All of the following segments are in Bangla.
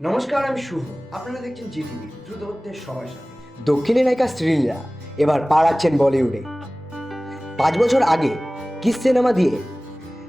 নমস্কার, আমি শুভ। আপনারা দেখছেন জিটিভি, দ্রুত হচ্ছে সবার সাথে দক্ষিণী নায়িকা শ্রীলীলা এবার পা রাখছেন বলিউডে। পাঁচ বছর আগে কিস সিনেমা দিয়ে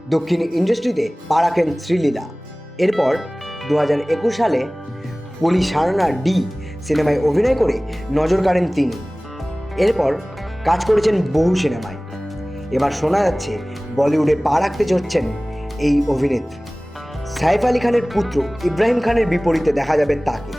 দক্ষিণ ইন্ডাস্ট্রিতে পা রাখেন শ্রীলীলা। এরপর দু হাজার একুশ সালে পলি সারনা ডি সিনেমায় অভিনয় করে নজর কাড়েন তিনি। এরপর কাজ করেছেন বহু সিনেমায়। এবার শোনা যাচ্ছে বলিউডে পা রাখতে চড়ছেন এই অভিনেত্রী। সাইফ আলী খানের পুত্র ইব্রাহিম খানের বিপরীতে দেখা যাবে তাকে।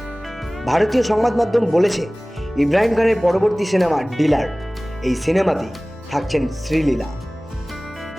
ভারতীয় সংবাদ মাধ্যম বলেছে, ইব্রাহিম খানের পরবর্তী সিনেমা ডিলার, এই সিনেমাতেই থাকছেন শ্রীলীলা।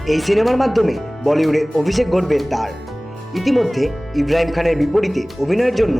এই সিনেমার মাধ্যমে বলিউডে অভিষেক ঘটবে তার। ইতিমধ্যে ইব্রাহিম খানের বিপরীতে অভিনয়ের জন্য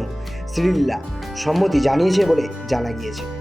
শ্রীলীলা সম্মতি জানিয়েছে বলে জানা গিয়েছে।